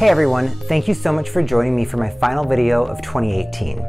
Hey everyone, thank you so much for joining me for my final video of 2018.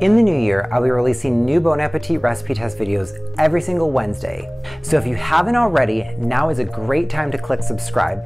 In the new year, I'll be releasing new Bon Appetit recipe test videos every single Wednesday. So if you haven't already, now is a great time to click subscribe.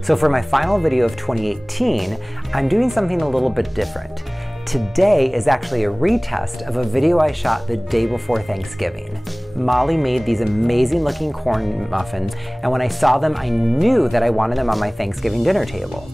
So for my final video of 2018, I'm doing something a little bit different. Today is actually a retest of a video I shot the day before Thanksgiving. Molly made these amazing looking corn muffins, and when I saw them, I knew that I wanted them on my Thanksgiving dinner table.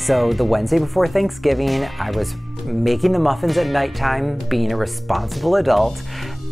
So the Wednesday before Thanksgiving, I was making the muffins at nighttime, being a responsible adult,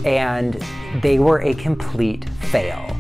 and they were a complete fail.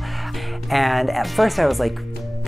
And at first I was like,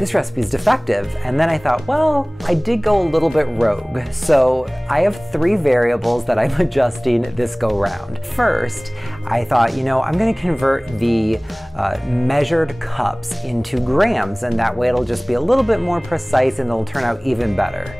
this recipe is defective. And then I thought, well, I did go a little bit rogue. So I have three variables that I'm adjusting this go round. First, I thought, you know, I'm gonna convert the uh, measured cups into grams and that way it'll just be a little bit more precise and it'll turn out even better.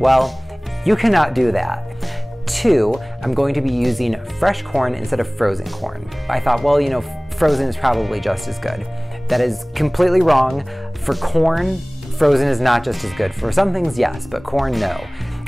Well, you cannot do that. Two, I'm going to be using fresh corn instead of frozen corn. I thought, well, you know, frozen is probably just as good. That is completely wrong. For corn, frozen is not just as good. For some things, yes, but corn, no.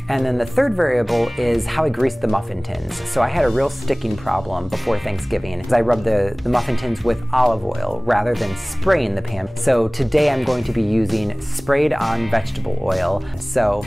And then the third variable is how I grease the muffin tins. So I had a real sticking problem before Thanksgiving. because I rubbed the, the muffin tins with olive oil rather than spraying the pan. So today I'm going to be using sprayed on vegetable oil. So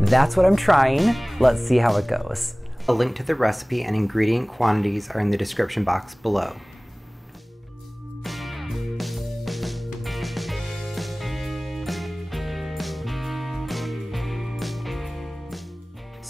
that's what I'm trying. Let's see how it goes. A link to the recipe and ingredient quantities are in the description box below.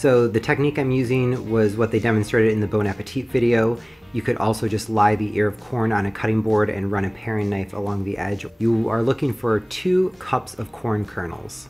So the technique I'm using was what they demonstrated in the Bon Appetit video. You could also just lie the ear of corn on a cutting board and run a paring knife along the edge. You are looking for two cups of corn kernels,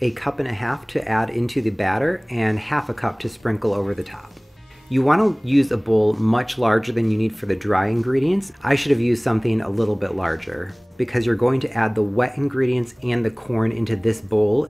a cup and a half to add into the batter, and half a cup to sprinkle over the top. You want to use a bowl much larger than you need for the dry ingredients. I should have used something a little bit larger because you're going to add the wet ingredients and the corn into this bowl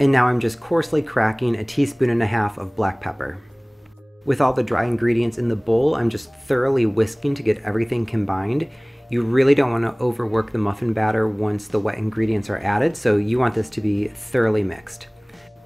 and now I'm just coarsely cracking a teaspoon and a half of black pepper. With all the dry ingredients in the bowl, I'm just thoroughly whisking to get everything combined. You really don't want to overwork the muffin batter once the wet ingredients are added, so you want this to be thoroughly mixed.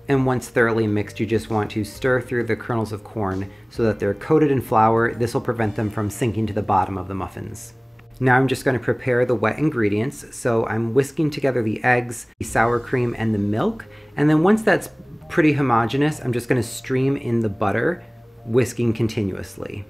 And once thoroughly mixed, you just want to stir through the kernels of corn so that they're coated in flour. This will prevent them from sinking to the bottom of the muffins. Now I'm just going to prepare the wet ingredients. So I'm whisking together the eggs, the sour cream, and the milk. And then once that's pretty homogeneous, I'm just going to stream in the butter, whisking continuously.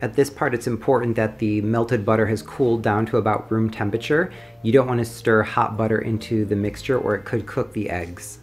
At this part, it's important that the melted butter has cooled down to about room temperature. You don't want to stir hot butter into the mixture or it could cook the eggs.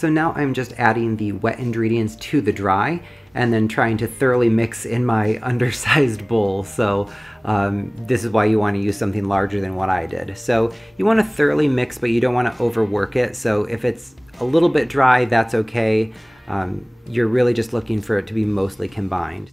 So now I'm just adding the wet ingredients to the dry and then trying to thoroughly mix in my undersized bowl. So um, this is why you want to use something larger than what I did. So you want to thoroughly mix, but you don't want to overwork it. So if it's a little bit dry, that's okay. Um, you're really just looking for it to be mostly combined.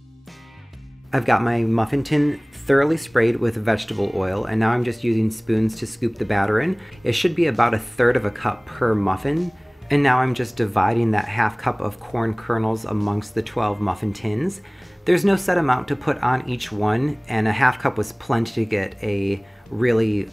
I've got my muffin tin thoroughly sprayed with vegetable oil and now I'm just using spoons to scoop the batter in. It should be about a third of a cup per muffin and now I'm just dividing that half cup of corn kernels amongst the 12 muffin tins. There's no set amount to put on each one, and a half cup was plenty to get a really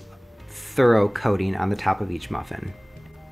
thorough coating on the top of each muffin.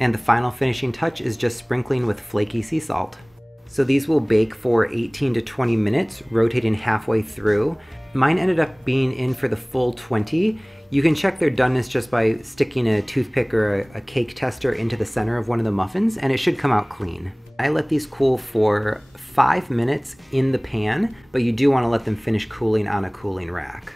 And the final finishing touch is just sprinkling with flaky sea salt. So these will bake for 18 to 20 minutes, rotating halfway through. Mine ended up being in for the full 20, you can check their doneness just by sticking a toothpick or a, a, cake tester into the center of one of the muffins and it should come out clean. I let these cool for five minutes in the pan, but you do want to let them finish cooling on a cooling rack.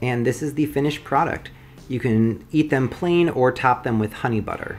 And this is the finished product. You can eat them plain or top them with honey butter.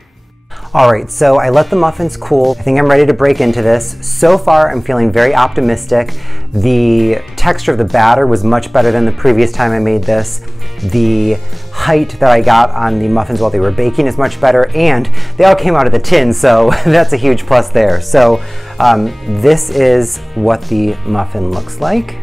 All right, so I let the muffins cool. I think I'm ready to break into this. So far, I'm feeling very optimistic. The texture of the batter was much better than the previous time I made this. The height that I got on the muffins while they were baking is much better, and they all came out of the tin, so that's a huge plus there. So um, this is what the muffin looks like.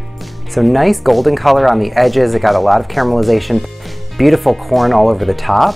So nice golden color on the edges. It got a lot of caramelization. Beautiful corn all over the top.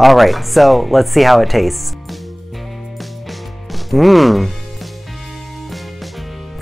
All right, so let's see how it tastes. Mmm.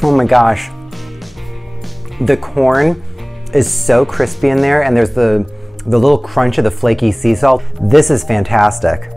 Oh my gosh. The corn is so crispy in there and there's the, the little crunch of the flaky sea salt. This is fantastic.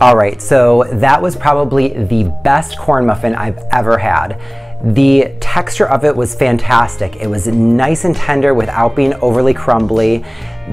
All right, so that was probably the best corn muffin I've ever had. The texture of it was fantastic. It was nice and tender without being overly crumbly.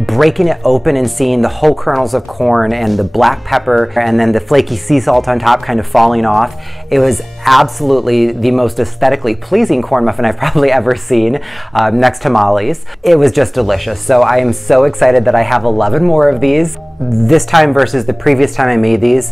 Breaking it open and seeing the whole kernels of corn and the black pepper and then the flaky sea salt on top kind of falling off. It was absolutely the most aesthetically pleasing corn muffin I've probably ever seen um, next to Molly's. It was just delicious. So I am so excited that I have 11 more of these. This time versus the previous time I made these,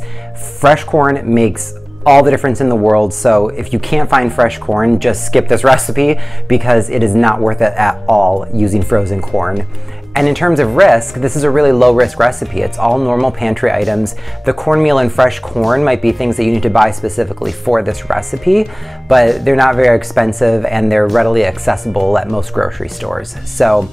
fresh corn makes all the difference in the world. So if you can't find fresh corn, just skip this recipe because it is not worth it at all using frozen corn. And in terms of risk, this is a really low risk recipe. It's all normal pantry items. The cornmeal and fresh corn might be things that you need to buy specifically for this recipe, but they're not very expensive and they're readily accessible at most grocery stores. So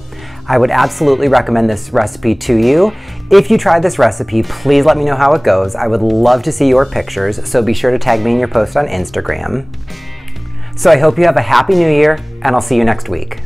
I would absolutely recommend this recipe to you. If you tried this recipe, please let me know how it goes. I would love to see your pictures, so be sure to tag me in your post on Instagram. So I hope you have a happy new year, and I'll see you next week.